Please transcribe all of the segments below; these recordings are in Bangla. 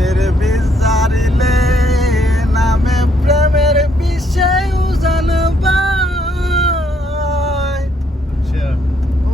প্রেমের বীজ জারিলে নামে প্রেমের বিষে উজান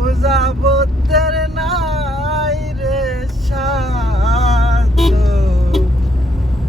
উজাবতের নাই রে সাজ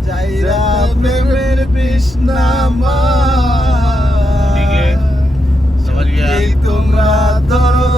যাইরা প্রেমের বিষ্ণামা তোমরা ধরো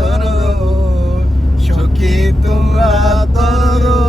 ধরো। সখী তোমরা ধরো।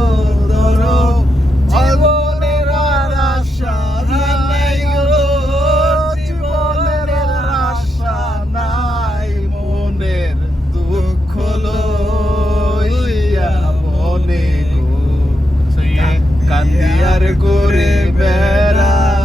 করে বেড়ায়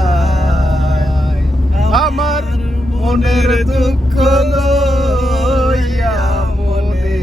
আমার মনের দুঃখ লইয়া মনে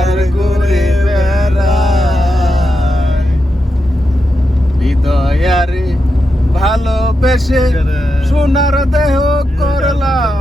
আর করে বেড়ায় হৃদয়ারে ভালোবেসে সোনার দেহ করলাম।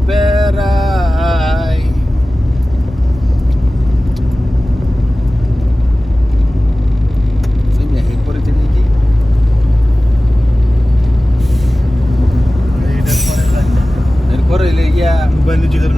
liberai. Soy mi agente por el aquí. del ಕೊರ ಇಲ್ಲಿಗೆ ಮೊಬೈಲ್ ಜಿಗರ್